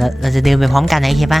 เราเราจะเดินไปพร้อมกันนะโอเคปะ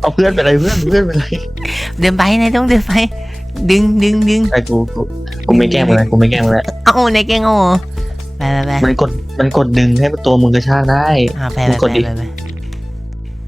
เอาเพื่อนไปเลยเพื่อนเพื่อนไปเลยเดินไปนายต้องเดินไป ดึงดึงดึงไอ้กูกูกูไม่แกล้งมึงแล้วกูไม่แกล้งมึงแล้วเอาในแกงเอาเหรอไปไปไปมันกดมันกดดึงให้ตัวมึงกระชากได้ อ่าไปมึไปงกดไปดิ ไป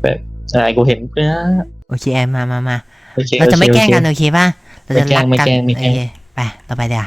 ไปใช่กูเห็นเพื่อนโอเคแอนมามามาโอเคเราจะไม่โอแกเคล้งกันโอเคป่ะเราจะรักไม่กันแกล้งไม่โอแกล้งเคไปต่อไปเดี๋ยวา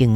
จึง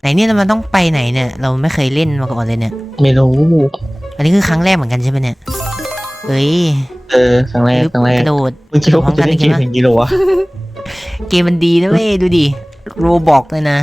ไหนเนี่ยเรามันต้องไปไหนเนี่ย เราไม่เคยเล่นมาก่อนเลยเนี่ย ไม่รู้อั นนี้คือครั้งแรกเหมือนกันใช่ไหมเนี่ยเอ้ยเออครั้งแรกครั้งแรกกระโดดมึงคิดว่ากูจะเล่นเกมอย่างนี้เหรอวะเกมมันดีนะเว้ยดูดิโรบอกเลยนะ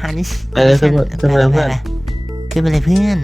ฮันส์เออขึ้นมาขึ้นมาแล้วเพื่อนขึ้นไปเลยเพื่อน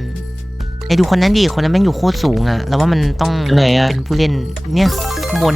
ไอ้ดูคนนั้นดิคนนั้นแม่งอยู่โคตรสูงอะแล้วว่ามันต้องไหนอะเป็นผู้เล่นเนี่ยข้างบน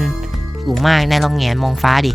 สูงมากนายลองแงนมองฟ้าดิ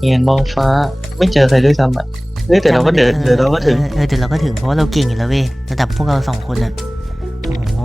เงียนมองฟ้า ไม่เจอใครด้วยซ้ำอะ เฮ้ยแต่เราก็เดินเดินเราก็ถึงเออเออเดี๋ยวเราก็ถึงเพราะว่าเราเก่งอยู่แล้วเว้ยระดับพวกเราสองคนอะโอ้โห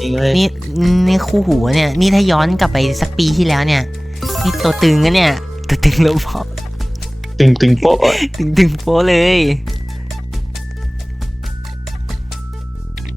จริงเลยนี่นี่คู่หูเนี่ยนี่ถ้าย้อนกลับไปสักปีที่แล้วเนี่ยนี่ตัวตึงนะเนี่ยตัวตึงแล้วพอตึงตึงโป๊ะอะตึงตึงโป๊เลย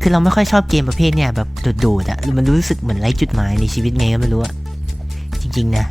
คือเราไม่ค่อยชอบเกมประเภทเนี่ยแบบโดดๆอะมันรู้สึกเหมือนไร้จุดหมายในชีวิตไงก็ไม่รู้อะจริง ๆ นะ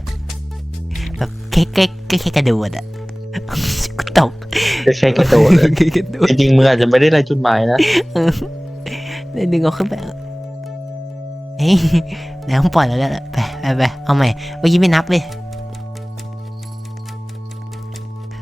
แบบแค่แค่แค่แค่กระโดดอะ กูตกแค่กระโดดอะแค่กระโดดจริงๆมึงอาจจะไม่ได้ไรจุดหมายนะเลยดึงเอาขึ้นไปเฮ้ยไหนต้องปล่อยแล้วกันไปไปไปเอาใหม่เมื่อกี้ไม่นับเลย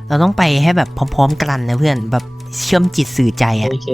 เราต้องไปให้แบบพร้อมๆกันนะเพื่อนแบบเชื่อมจิตสื่อใจอะโอเค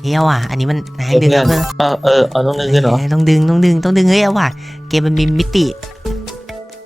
เฮ้ยเอาว่ะอันนี้มันนายเพื่ดึงอนเพื่อนเออเออเอาต้องนึงขึ้นเหรอเอ้ยต้องดึงต้องดึงต้องดึงเฮ้ยเอาว่ะเกมมันมีมิติ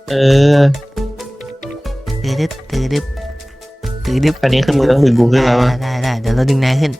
เออตืดดึบ ตืดดึบตอันนี้คือมึงต้องดึงกูขึ้นแล้วได้วะได้ได้เดี๋ยวเราดึงนายขึ้น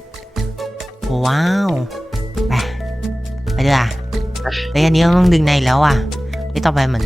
ว้าว ไปไปดีกว่าเฮ้อันนี้เราต้องดึงนายแล้วอะเฮ้ต่อไปเหมือน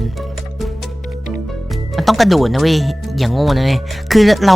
มันต้องกระโดดนะเว้ย อย่างโง่นะเว้ย คือเรา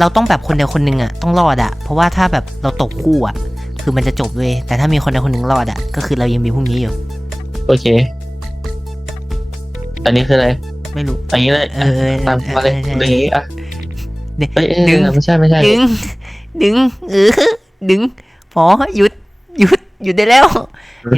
เราต้องแบบคนเดียวคนหนึ่งอะต้องรอดอะ เพราะว่าถ้าแบบเราตกคู่อะ คือมันจะจบเว้ย แต่ถ้ามีคนใดคนหนึ่งรอดอะ ก็คือเรายังมีพรุ่งนี้อยู่ โอเค อันนี้คืออะไร ไม่รู้ อันนี้เลยเออตามมาเลยดึงอย่างนี้อะ เดี๋ยวเอ้ยเอ้ยดึงไม่ใช่ไม่ใช่ดึง ดึงเออดึงพอหยุดหยุดหยุดได้แล้ว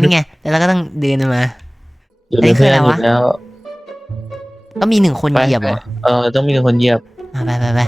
นี่ไงแล้วเราก็ต้องเดินมาอยู่อันนี้ในคือเพื่ออะไรนวะอยู่แล้วต้องมีหนึ่งคนไปเหยียบเหรอเออต้องมีคนเหยียบอะไปไปไป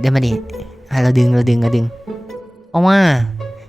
เดินมาดิอะเราดึงเราดึงเราดึงเพราะว่า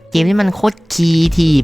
เกมนี้มันโคตรคีทีฟ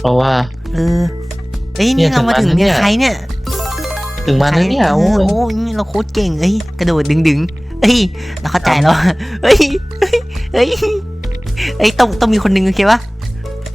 เพราะว่า เออเอ้ยเนี่นี่ยเรามาถึงถึงมันเนี่ยเนี่ยใครเนี่ย ถึงมาแล้วเนี่ยใครโอ้ยโอ้ยนี่เราโคตรเก่งเอ้ยกระโดดดึงดึงเอ้ยเราเข้าใจแล้วเฮ้ยเฮ้ยเฮ้ยเอ้ยต้องต้องมีคนหนึ่งโอเคปะ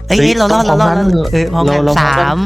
เอ้ยเอ้ยเรารอดเรารอดเรารอดเออพร้อมกันสาม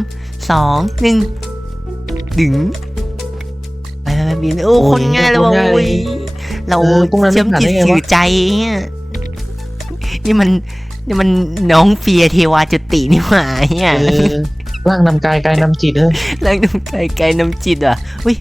สองหนึ่งดึงไปไปไปบินโอ้คนง่ายเลยว่ะโอ้ยเราเออพวกนั้นเชื่อมผ่านจิตได้ไงสื่วะอใจเนี่ยนี่มันนี่มันน้องเฟียเทวาจุตินี่หว่าเนี่ยเออ ร่างนำกายกายนำจิตเออแรงน้ำไกลไกลน้ำจิตอะอุ้ย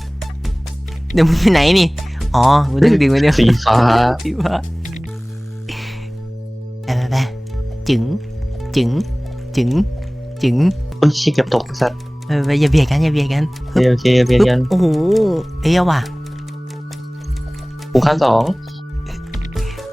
เดี๋ยวมึงไปไหนนี่ อ๋อมึงต้องดึงไว้เนี่ยสีฟ้าสีฟ้าไปไปไปจึงจึงจึงจึงโอ้ยชี้เกับตกสัตว์ไปไปอย่าเบียดกันอย่าเบียดกันโอเคโอเคเบียดกันโอ้โหเอ้ยเอาว่ะกูขั้นสอง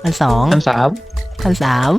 ขั้นสองขั้นสามขั้นสาม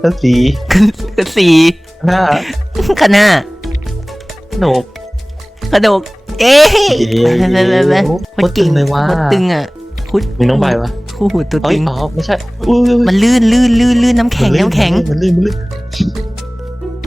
ขั้นสี่ขั้นสี่ขั้นห้าขั้นห้าโหนกกระโดดเอ๊ะเย้ไปไปไปไปโคตรตึงเลยว่าโคตรตึงอะคุดมึงต้องไปวะคู่หูตัวเอ้ตึยง อ๋อไม่ใช่อุ้ยมันลื่นลื่นลื่นลื่นน้ำแข็งน้ำแข็งมันลื่นมันลื่น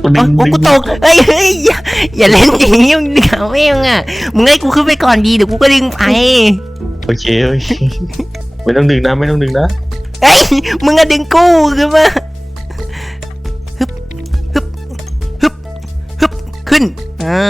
มันโอ๊ลื่ยนโอ้กูตกเฮ้ยเฮ้ยอย่าอย่าเล่นอย่างนี้มึงเดี๋ยวเองอะมึงให้กูขึ้นไปก่อนดีเดี๋ยวกูก็ดึงไปโอเคโอเคไม่ต้องดึงนะไม่ต้องดึงนะเฮ้ยมึงอะดึงกูขึ้นมาฮึบฮึบฮึบฮึบขึ้น อ่า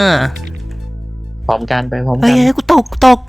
พร้อมกันไปพร้อมเฮ้กัยนเฮ้ยกูตกกูตก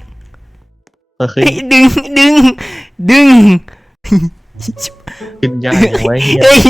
เออขึ้นเฮ้ยดึงดึงดึงขึ้นยากอย่างไว้เฮียเฮ้ย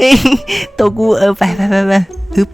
เฮ้ยตัวกูเออไปไปไปไปฮึบ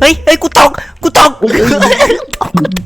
เฮ้ยเฮ้ยกูตกกูตก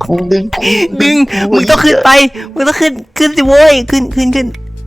กูดึงดึงมึงต้องขึ้นไป มึงต้องขึ้น ขึ้นสิโว้ย ขึ้น ขึ้น ขึ้น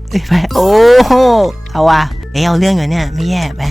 เอ้ยไป โอ้โห เอาว่ะเอ้ยเอาเรื่องอยู่เนี่ย ไม่แย่ไป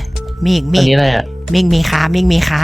เมฆเมอันฆนี้อะไรอะเมฆเมคาเมฆเมคา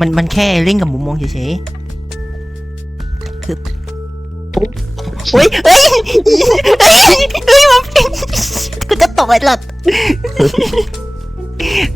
มันมันแค่เล่นกับมุมมองเฉยๆคือโอ้ยเฮ้ยเฮ้ยเฮ้ยมันเป็นกูจะตกไอ้หลอด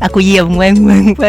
อะกูเหยียบมึงไปมึงไป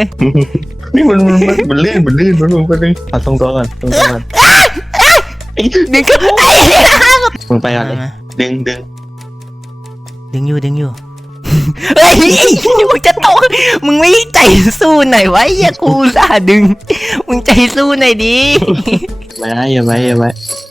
นี่มันมันมันมันลื่นมันลื่นมันมันมันลื่นเอาตรงตัวก่อนตรงตัวก่อนไอ้ดึงขึ้นไอ้มึงไปก่อนเลยดึงดึงดึงอยู่ดึงอยู่เฮ้ยมึงจะตก มึงไม่ใจสู้หน่อยวะไอ้เหี้ยกูอุตสาห์ดึง มึงใจสู้หน่อยดิไปนะอย่าไปอย่าไป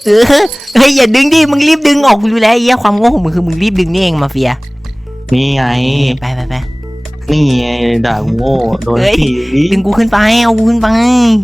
เออเฮ้ยอย่าดึงดิมึงรีบดึงออกดูแลไอ้เหี้ยความโง่ของมึงคือมึงรีบดึงนี่เองมาเฟียนี่ไง ไปไปไป นี่ไงด่ากูโง่โดนเฮ้ย ทีดึงกูขึ้นไปเอากูขึ้นไป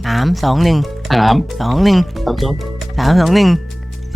สามสองหนึ่งถามสองหนึ่งตามตัวสามสองหนึ่ง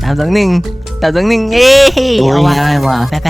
สามสองหนึ่งสามสองหนึ่งเอ้ยโอ้ยเอาวะง่ายว่ะไปไป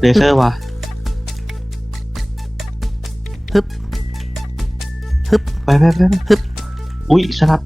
เลเซอร์ว่ะฮึบฮึบไปไปไปไปฮึบอุ้ยสลับ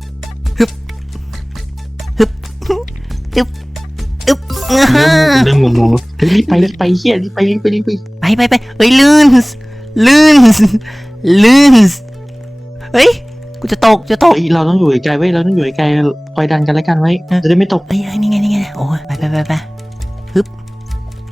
อ่าฮะเริ่มงงๆเฮ้ยรีบไปรีบไปเฮียรีบไปรีบไปรีบไปไปไปไปเฮ้ยลื่นลื่นลื่นเฮ้ยกูจะตกจะตกเฮ้ยเราต้องอยู่ไกลๆไว้ยเราต้องอยู่ไกลๆคอยดันกันแล้วกันไว้เออจะได้ไม่ตกเฮ้ยเฮ้ยนี่ไงนี่ไงโอ้ยไปไปไปไปฮึบ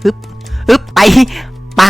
ฮึบ ฮึบไป ไป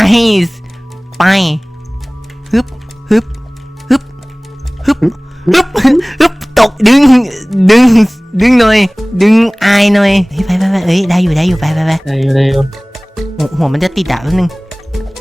ไปฮึบฮึบฮึบฮึบฮึบฮึบตกดึง ดึง ดึงหน่อย ดึงอายหน่อยเฮ้ยไปไปไปเอ้ยได้อยู่ได้อยู่ไปไปไปเร็วเร็วหัวหัวมันจะติดอะแป๊บนึง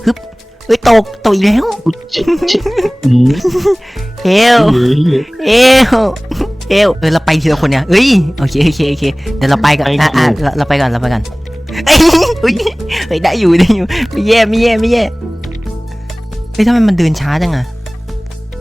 ฮึบเฮ้ยตกตกอีกแล้วอุ๊ยชิชิอืมเฮลเฮ้ยเฮลเฮลเออเราไปทีละคนเนี่ยเอ้ยโอเคโอเคโอเคเดี๋ยวเราไปก่อนอะอะเราเราไปก่อนเราไปก่อน เอ้ยอุ๊ยเฮ้ยได้อยู่ได้อยู่ไม่แย่ไม่แย่ไม่แย่เฮ้ยทำไมมันเดินช้าจังอะ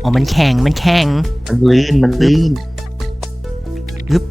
อ๋อมันแข็งมันแข็ง มันลื่นมันลื่นฮึบ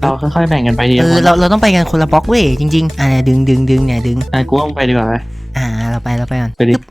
เราค่อยๆแบ่งกันไปดีเออเราเราต้องไปกันคนละบล็อกเว้ยจริงๆอะเนี่ยดึงดึงดึงเนี่ยดึง นายกูต้องไปดีกว่าไหมอ่าเราไปเราไปก่อน ไปดิฮึบ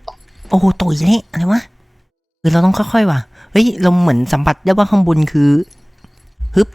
โอ้โหตกอีกแล้วอะไรวะคือเราต้องค่อยๆว่ะ เฮ้ย เราเหมือนสัมผัสได้ว่าข้างบนคือฮึบ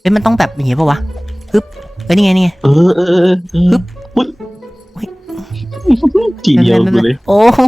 เฮ้ยมันต้องแบบอย่างเงี้ยป่าวะ ฮึบเอ้ยนี่ไงนี่ไงเออเออเออเออฮึบอุ๊ยเฮ้ยทีเดียวกูเลยโอ้โห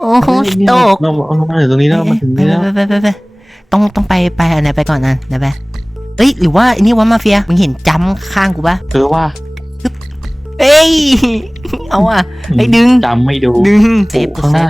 โอ้โหเฮ้ยนี่ตกเราเอามาถึงตรงนี้แล้วมาถึงไปนี้แล้วไปไปไปไปต้องต้องไปไปอันไหนไปก่อนนะไหนไปเอ้ยหรือว่าไอ้นี่ว่ามาเฟียมึงเห็นจำข้างกูปะเออว่าเอ้ยเอาอะไอ้ยดึงจำไม่ดูดึงเซฟข้างหน้า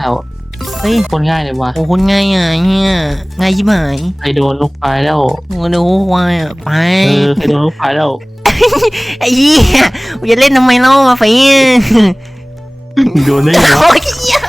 เอาเฮ้ยคนง่ายเลยว่ะโอ้คนง่ายอะเนี่ยง่ายยิ่งหายใครโดนลูกไฟแล้วโอ้ดูว่าอะไปเออใครโดนลูกไฟแล้วไอ้เหี้ยกูจะเล่นทำไมเล่ามาเฟียโดนได้ไงวะโอ้ยเหี้ย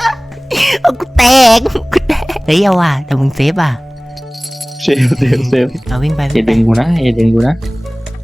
เอากูแตกกูแตกเฮ้ยเอาว่ะแต่มึงเซฟอะเซฟเซฟเซฟเอาวิ่งไปอย่าวิ่งไปดึงกูนะอย่าดึงกูนะ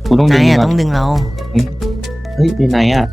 กูต้องดึนางยอะก่อต้อนงดึงเราเฮ้ยอยู่ไหนอะ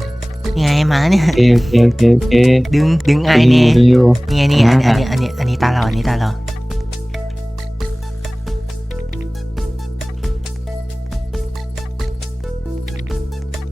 ยังไงมาเนี่ย โอเคโอเคโอเคโอเคดึงดึงไอ้ดึงอเนี่ยู่ยดึงอยู่ นี่ไงนี่ไงอันอ่านี้อันนี้อันนี้ตาเราอันนี้ตาเรา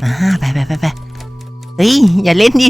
อ่าไปไปไปไปเฮ้ยอย่าเล่นดิ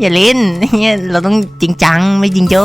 อย่าเล่นเนี่ยเราต้องจริงจังไม่จริงโจ้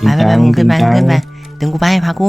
ไปไปไปมึงขึ้นไปมึงขึ้นไปดึงกูไปพากู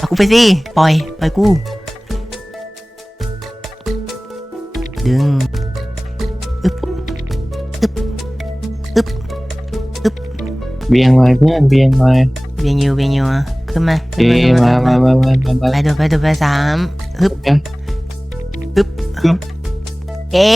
พากูไปสิปล่อยปล่อยกู ดึง เบียงเลยเพื่อนเบียงเลยเบียงยูเบียงยูอะขึ้นมาเอ้ขึ้นมามาขึ้นมามามามามาไปดูไปดูไปสามฮึบยังฮึบฮึบเอ๊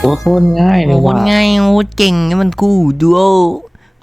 โอ้โคตรง่ายเลโอ้ยโหว่ะง่ายโอ้เก่งนี่มันคู่ดูโอ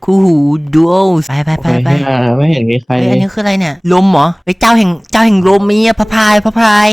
คู่หูดูโอไปไปไปไปโอเคไม่เห็นมีใครเฮ้ยเลอันยนี้คืออะไรเนี่ย ลมเหรอเฮ้ยเจ้าแห่งเจ้าแห่งลมมีอะพระพรายพระพราย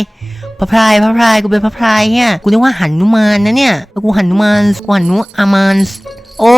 พระพรายพระพรายกูเป็นพระพรายเนี่ยกูนึกว่าหันุมานนะเนี่ยแล้วกูหันุมานกูหันุอามานโอ้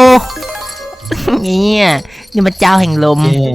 เนี่ยนี่มันเจ้าแห่งลมเย้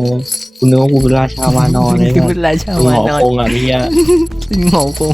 กูนึกว่ากูเป็นราชาวานอนเลยกูนะเป็นราชาหวาอนอนคงอะพี่อะซึนหงอคง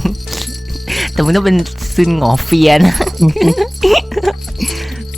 แต่มันต้องเป็นซึนหงอเฟียนะ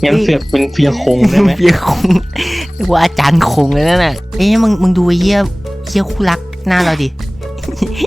งั้นเฟียเป็นเฟียคงได้ไหมเฟียคงนึกว่าอาจารย์คงเลยนั่นน่ะเอ้ยมึงมึงดูไอ้เหี้ยเหี้ยคู่รักหน้าเราดิ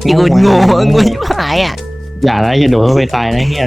อีกคนโง่โง่ชิบหายอะอย่านะอย่าโดดเข้าไปตายนะเฮีย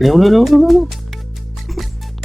เร็วเร็วเร็วเร็วเร็ว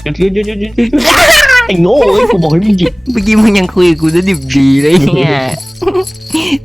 หยุดหยุดหยุดหยุดหยุดหยุดหยุด ไอ้โง่เอ้ยกูบอกให้มึงหยุดเมื่อกี้มึงยังคุยกับกูจะดิบดีเลยเนี่ย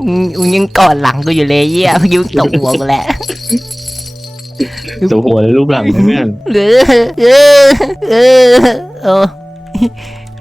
มึงมึงยังกอดหลังกูอยู่เลยเหี้ยเมื่อกี้มึงตบหัวกูแหละตัวหัวเลยรูปหลังเพื่อนเออเออเออเออ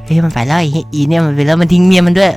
เฮ้ยมันไปแล้วไอ้อีเนี่ยมันไปแล้วมันทิ้งเมียมันด้วย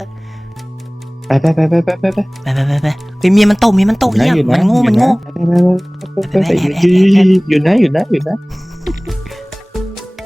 ไปไปไปไปไปไปไปไปไปไปไปเฮ้ยเมียมันตกเมียมันตกเนี่ยมันโง่มันโง่ไปไปไปหยุดนะหยุดนะหยุดนะ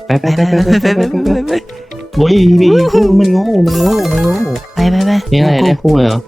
ไปไปไปไปไปไป ไปไปไปไปไปไปโอ้ยมันโง่มันโง่มันโง่ไปไปไปนี่อะไรได้คู่เลยเหรอ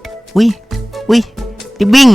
รีบวิ่ง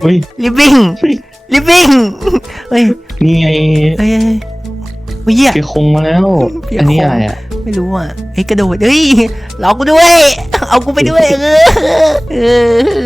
เฮ้ยรีบวิ่งรีบวิ่งเฮ้ยนี่ไงเฮ้ยเฮ้ยเฮ้ยเหี้ยเปียคงมาแล้วอันนี้อะไรอะไม่รู้อะเฮ้ยกระโดดเฮ้ยรอกูด้วย เอากูไปด้วยเออเอ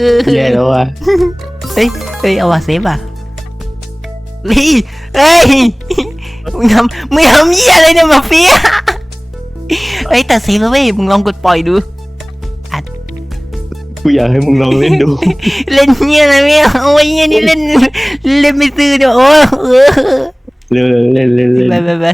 อแย่แล้วอะเฮ้ยเอาว่ะเซฟอะเฮ้ยเฮ้ยมึงทำมึงทำเหี้ยอะไรเนี่ยมาเฟีย เฮ้ยแต่เซฟแล้วเว้ยมึงลองกดปล่อยดู กูอยากให้มึงลองเล่นดู เล่นเหี้ยอะไรไม่เอาโอ้ยเหี้ยนี่เล่น เล่นไม่ซื้อเดี๋ยวโอ้เออเร็วเล่นเล่นเล่นไปไปไป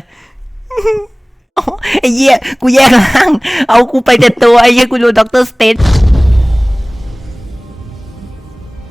โอ้ไอ้เหี้ยกูแยกร่าง เอากูไปแต่ตัวไอ้เหี้ยกูดูด็อกเตอร์สเตน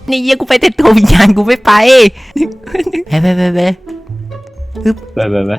นี่เหี้ยกูไปแต่ตัววิญญาณกูไม่ไปไปไปไปไปไปไปไป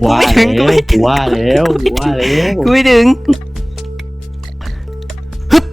กูว่าไม่ถึงกูแล้วไม่ถึงกูว่าแล้วกูว่าแล้วกูไม่ถึงฮึบ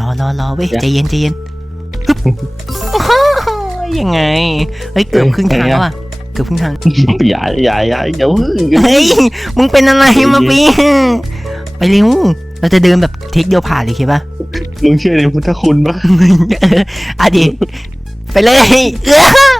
รอรอรอเว้ยใจเย็นใจเย็นฮึบโอ้โหยังไงเฮ้ยเกือบครึ่งทางแล้วอะเกือบครึ่งทางอย่าอย่าอย่าอย่าเพิ่งเฮ้ยมึงเป็นอะไรมาพี่ไปเร็วเราจะเดินแบบเทคเดียวผ่านเลยเคป่ะมึงเชื่อในพุทธคุณปะเอออะดิไปเลยเออ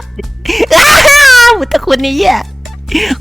อ้าวพุทธคุณนี่เหี้ย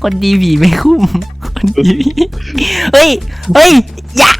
คนดีผีไม่คุ้มคนดีผีเฮ้ยเฮ้ยอย่า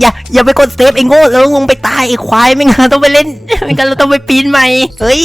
อย่าอย่าไปกดเซฟไอ้โง่แล้วลงไปตายไอ้ควายไม่งั้นต้องไปเล่นไม่งั้นเราต้องไปปีนใหม่เฮ้ย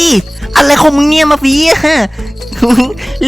อะไรของมึงเนี่ยมาฟีฮะ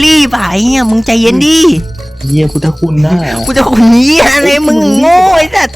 รีบไปเนี่ยมึงใจเย็นดิ เยี่ยพุทธคุณน่ากูจะคนนี้อะไรมึงโง่ไอ้สัส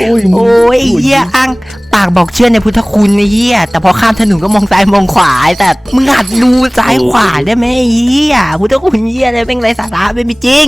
โอ้ยโอ้ยไอ้เหี้ยอ้างปากบอกเชื่อในพุทธคุณไอ้เหี้ยแต่พอข้ามถนนก็มองซ้ายมองขวาไอ้สัสมึงหัดดูซ้ายขวาได้ไหมไอ้เหี้ยพุทธคุณเหี้ยอะไรเป็นไรสาระไม่มีจริง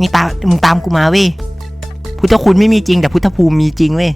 นี่ตามมึงตามกูมาเว้ยพุทธคุณไม่มีจริง แต่พุทธภูมิมีจริงเว้ย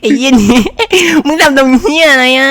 ไอ้เหี้ยนี่มึงทำตรงเหี้ยอะไรอะ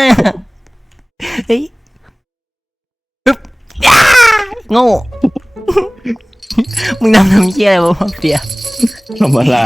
เฮ้ยปึ๊บอ้า โง่ มึงทำตรงเหี้ยอะไรวะมาเฟียทำอะไร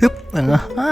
ฮึบเหมือนว่าอ่า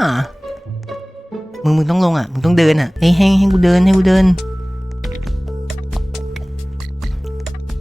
มึงมึงต้องลงอะ มึงต้องเดินอะเฮ้ยให้ให้กูเดินให้กูเดิน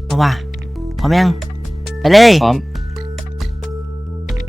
เอาว่ะพร้อมยังไปเลย พร้อม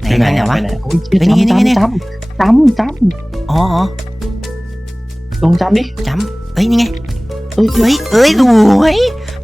ไหนไหนไหนวะ ไปไหนโอ้ยเฮ้ยนี่ไงนี่ไงนี่ไงจำจำจำอ๋ออ๋อลงจำดิจำเฮ้ยนี่ไง เอ้ยเฮ้ยเอ้ยสวย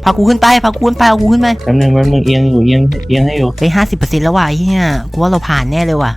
พากูขึ้นไปพากูขึ้นไปเอากูขึ้นไปจำหนึ่งมันมึงเอียงอยู่เอียงเอียงให้อยู่เฮ้ยห้าสิบเปอร์เซ็นต์แล้วว่ะไอ้เฮียกูว่าเราผ่านแน่เลยว่ะ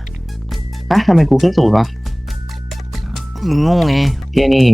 อะทำไมกูขึ้นสูงวะมึงโง่ไงเที่ยนี่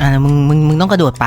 อ่ามึงมึงมึงต้องกระโดดไป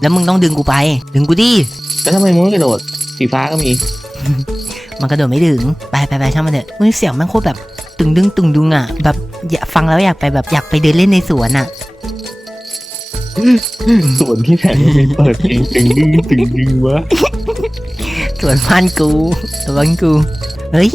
แล้วมึงต้องดึงกูไป ดึงกูดิแล้วทำไมมึงไม่กระโดดสีฟ้าก็มี มันกระโดดไม่ถึงไปไปไปช่างมันเถอะมึงเสียงมันโคตรแบบตึงดึงตึงดึงอะแบบอยากฟังแล้วอยากไปแบบอยากไปเดินเล่นในสวนอะ ส่วนที่แผนมันมีเปิดเพลงตึงดึงตึงดึงวะสวนบ้านกูสวนบ้านกู เฮ้ย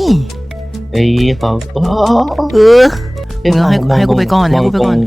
ไอ้ฟองโอ้เออมึงเอาให้ให้กูไปก่อนให้กูไปก่อน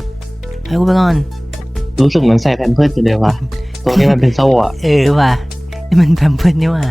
ให้กูไปก่อน รู้สึกเหมือนใส่แพมเพิร์สอยู่เลยวะตัวนี้มันเป็นโซ่อะเออว่ะนี่มันแพมเพิร์ดนี่ว่ะ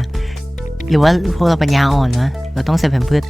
หรือว่าพวกเราปัญญาอ่อนวะเราต้องใส่แพมเพิร์ด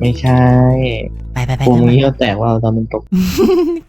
ไม่ใช่ ไปไปไปพวกขึ้นมึงมาเยี่ยวแตกว่าตอนมันตก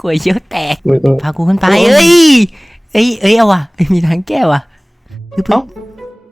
กลัวเยอะแตกเออเออพากูขึ้นไปโอ้ยเอ้ยเอ้ยเอ้ยเอาว่ะเอ้ยมีทางแก้ว่ะคือเอ้า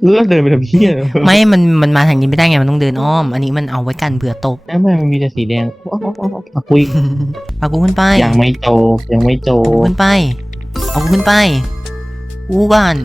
แล้วเดินไปทำเพี้ยไม่ มัน มันมาทางนี้ไม่ได้ไง มันต้องเดินอ้อม อันนี้มันเอาไว้กันเผื่อตกแล้วทำไมมันมีแต่สีแดงอ้าวอ้าวอ้าวอ้าวคุยพากูขึ้นไป ยังไม่โจบยังไม่โจเอากูบขึ้นไป เอากูขึ้นไป กูก่อน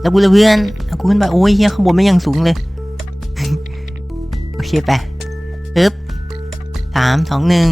แล้วกูเลยเพื่อน เอากูขึ้นไป โอ้ยเฮียข้างบนไม่ยังสูงเลย โอเคไปปึ๊บ สามสองหนึ่ง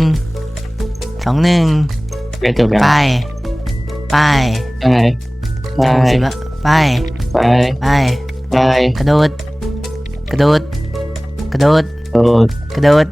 สองหนึ่งได้จบยังไป ไป ไปไปจะหกสิบละไป ไปไป ไปกระโดด กระโดด กระโดด โดดกระโดด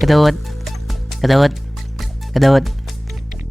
กระโดด กระโดด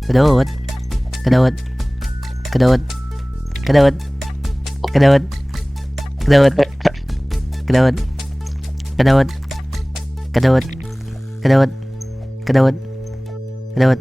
กระโดด กระโดด กระโดด กระโดด กระโดด กระโดด กระโดด กระโดด กระโดด กระโดด กระโดด กระโดด กระโดด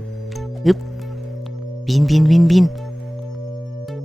อึ๊บปีบินบินบินบิน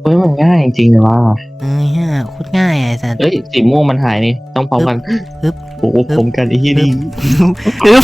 เฮ้ยมันง่ายจริงๆเลยว่ะเอ้ยฮะโคตรง่ายอะไอ้สัตว์เฮ้ยสีม่วงมันหายนี่ต้องพร้อมกันฮึบ โอ้โหผมกันไอ้ที่นี่ฮึบ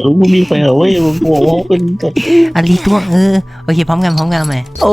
เออมึงมีไฟเหรอเว้ยมึงบอกว่าเป็นแบบอันรีตัวเออโอเคพร้อมกันพร้อมกันเอาใหม่โอ้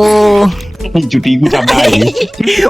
จุดนี้กูจำได้เลย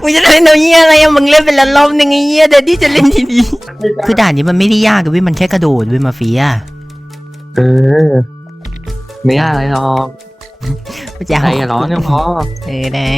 มึงจะเล่นเอาเหี้ยอะไรอะมึงเล่นเป็นละรอบหนึงไอ้เหี้ยแต่ที่จะเล่นดีๆคือด่านนี้มันไม่ได้ยากเลยเว้ยมันแค่กระโดดเว้ยมาเฟียเออไม่ยากอะไรหรอกจะใจอย่าร้อนเนี่ยพอเออนะ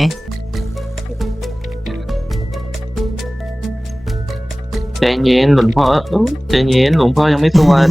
ใจเย็นหลวงพ่อเอ้ยใจเย็นหลวงพ่อยังไม่สวด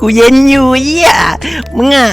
กูเย็นอยู่เหี้ยมึงอะ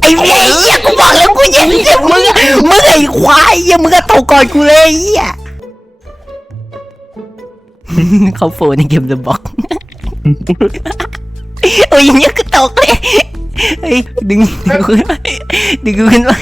ไอ้เหี้ยเหี้ยกูบอกแล้วกูเย็นเหี้ยมึงอะมึงไอ้ควายเหี้ยมึงก็ตกก่อนกูเลยเหี้ย เขาโฟนในเกมจะบ็อกโอ้ยเงี้ยก็ตกเลยเฮ้ยดึงดึงกูขึ้นไปดึงกูขึ้นไป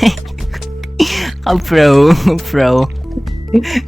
เขาโปรโปร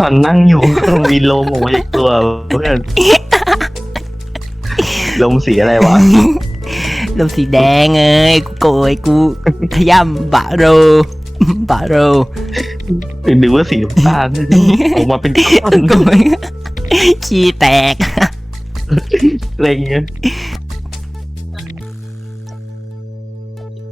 ตอนนั่งอยู่ มีลมออกมาจากตัวเพื่อนลมสีอะไรวะ ลมสีแดงเอ้ยกูโกยกูขย้ำบะโรบะโรหรือว่าสีน้ำตาลออกมาเป็นก้อนโกยขี้แตกอะไรเงี้ย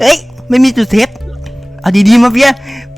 เอ้ย ไม่มีจุดเซฟเอาดีๆมาเฟีย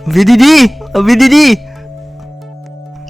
มาเฟียดีๆเอาเฟียดี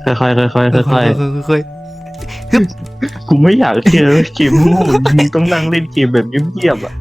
ค่อยๆค่อยๆค่อยๆๆค่อยค่อยๆกูไม่อยากเชื่อเกมโง่มึงต้องนั่งเล่นเกมแบบเงียบๆอะ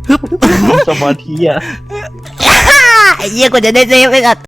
สมาธิอะๆไอ้เหี้ยกว่าจะได้เซฟไอ้สัตว์